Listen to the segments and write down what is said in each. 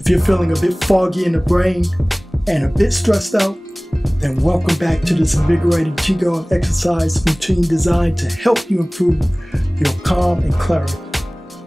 If you're feeling a bit foggy in the brain and a bit stressed out, then welcome back to this invigorating Qigong exercise routine designed to help you improve your calm and clarity,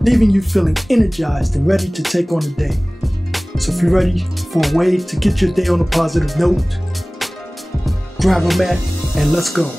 leaving you feeling energized and ready to take on the day. So if you're ready for a way to get your day on a positive note, grab a mat and let's go.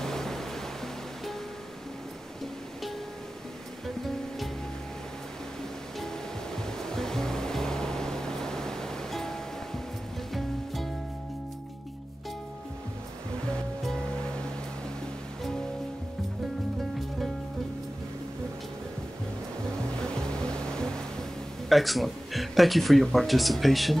Excellent. Thank you for your participation.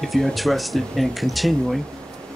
If you're interested in continuing,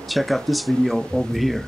check out this video over here.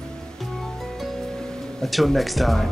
Until next time,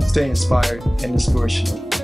stay inspired and inspirational.